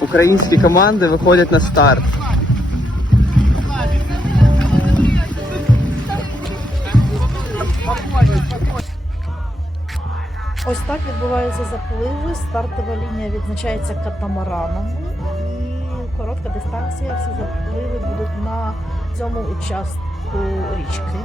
Українські команди виходять на старт. Ось так відбуваються запливи. Стартова лінія відзначається катамараном. І коротка дистанція. Всі запливи будуть на цьому участку річки.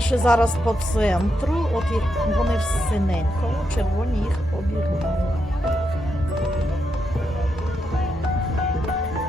Наші зараз по центру, от їх вони в синенькому, червоні їх обігнули.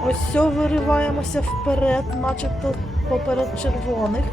Ось все вириваємося вперед, начебто поперед червоних.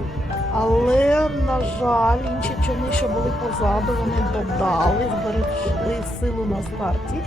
Але, на жаль, інші човни, що були позаду, вони додали, зберегли силу на старті.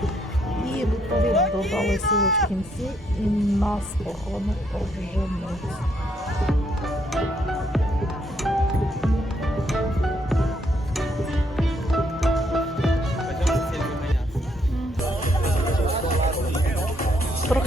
І відповідно додали силу в кінці і нас охорону обженуть.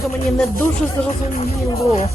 Трохи мені не дуже зрозуміло,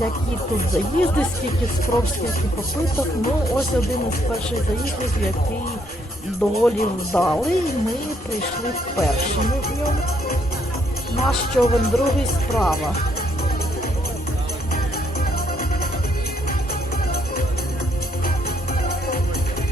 які тут заїзди, скільки спроб, скільки попиток. Ну, ось один із перших заїздів, який доволі вдалий. Ми прийшли першими в ньому. Наш човен другий справа.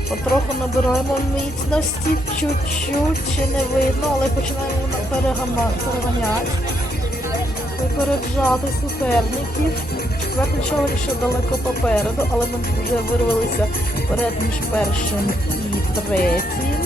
Потроху набираємо міцності, чуть-чуть, ще не видно, але починаємо на- переганяти, випереджати суперників. Четвертий човен ще далеко попереду, але ми вже вирвалися вперед між першим і третім.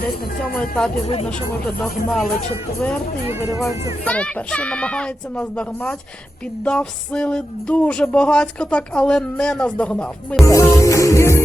Десь на цьому етапі видно, що ми вже догнали четвертий і вириваємося вперед. Перший намагається нас догнати, піддав сили дуже багатько так, але не нас догнав. Ми перші.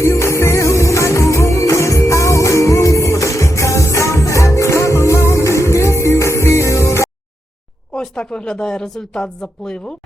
Ось так виглядає результат запливу.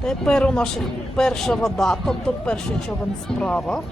Тепер у наших перша вода, тобто перший човен справа.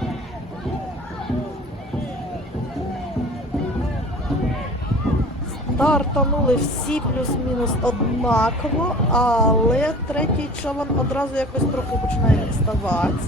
Стартанули всі плюс-мінус однаково, але третій човен одразу якось трохи починає відставати.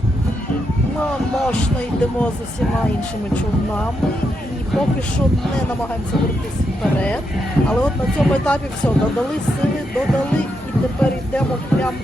Ми мощно йдемо з усіма іншими човнами і поки що не намагаємося вертись вперед. Але от на цьому етапі все, додали сили, додали і тепер йдемо прям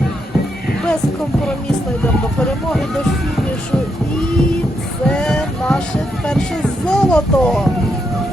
безкомпромісно йдемо до перемоги, до фінішу. І це наше перше золото.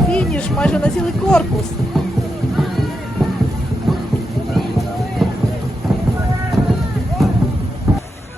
Фініш майже на цілий корпус.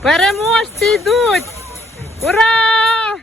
Переможці йдуть! Ура!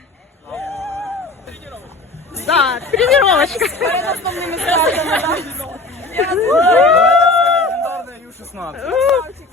Да, тренировочка. Перед основними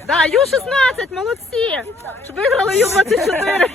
Да, Ю-16, молодці! Щоб виграли Ю-24.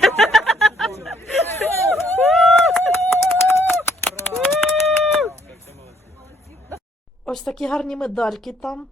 Ось такі гарні медальки там.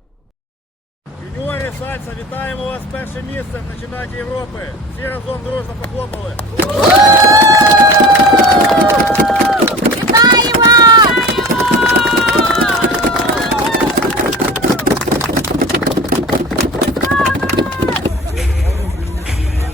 Юніори Сальса, вітаємо вас перше місце в чемпіонаті Європи. Всі разом дружно похлопали.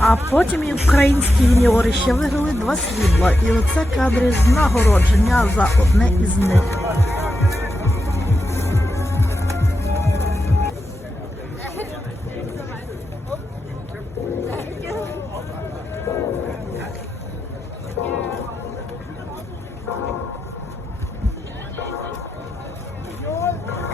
А потім і українські юніори ще виграли два срібла. І оце кадри з нагородження за одне із них.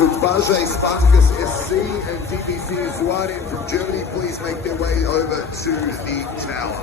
Kumbaje, Spartacus SC and DBC Zuadin from Germany, please make their way over to the tower.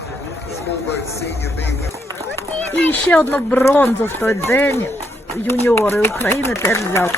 Small boat senior B І ще одну бронзу в той день юніори України теж взяли.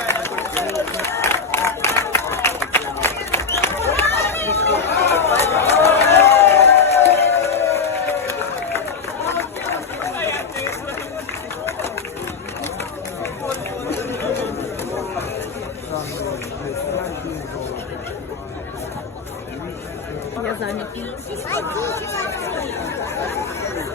Глазами.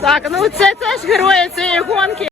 Так, ну це теж герої цієї гонки.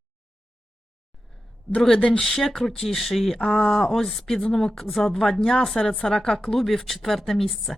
Другий день ще крутіший, а ось підсумок за два дня серед 40 клубів четверте місце.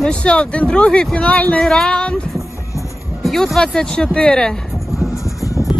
Ну що, один другий фінальний раунд. Ю-24.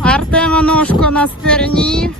Артема Ножко на стерні.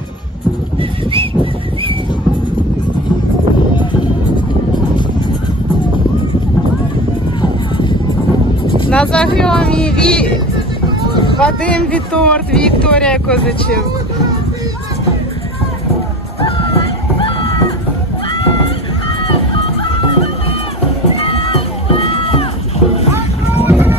На загрьомі Ві... Вадим Віторт, Вікторія Козаченко.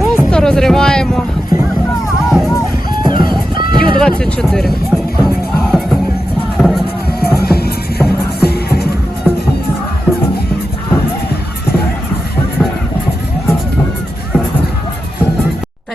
Просто розриваємо Ю-24.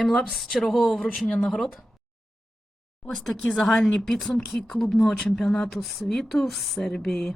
Таймлапс чергового вручення нагород. Ось такі загальні підсумки клубного чемпіонату світу в Сербії.